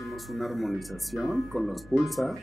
Hicimos una armonización con los pulsar,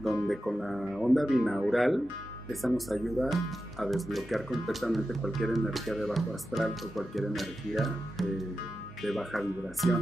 donde con la onda binaural, esa nos ayuda a desbloquear completamente cualquier energía de bajo astral o cualquier energía eh, de baja vibración.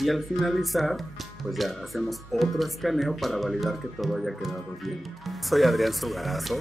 Y al finalizar, pues ya hacemos otro escaneo para validar que todo haya quedado bien. Soy Adrián Sugarazo,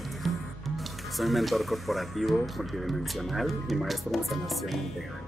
soy mentor corporativo multidimensional y maestro en sanación integral.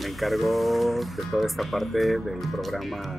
Me encargo de toda esta parte del programa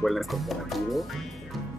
Wellness Corporativo,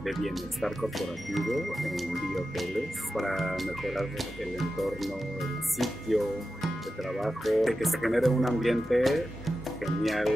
de bienestar corporativo en biohoteles para mejorar el entorno, el sitio de trabajo, de que se genere un ambiente genial,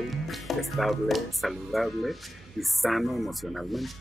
estable, saludable y sano emocionalmente.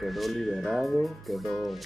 Quedó liberado, quedó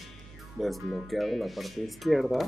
desbloqueado la parte izquierda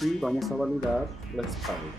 y vamos a validar la espalda.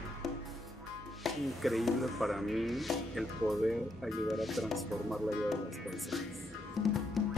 Increíble para mí el poder ayudar a transformar la vida de las personas.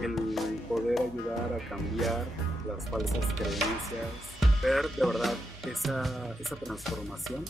El poder ayudar a cambiar las falsas creencias, ver de verdad esa, esa transformación,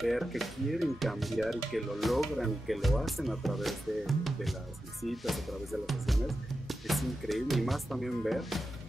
ver que quieren cambiar y que lo logran, que lo hacen a través de, de las visitas, a través de las sesiones, es increíble y más también ver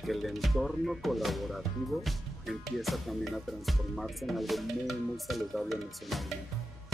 que el entorno colaborativo empieza también a transformarse en algo muy, muy saludable emocionalmente.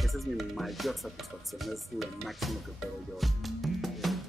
Esa es mi mayor satisfacción, es lo máximo que puedo yo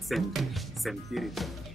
sentir, sentir y tener.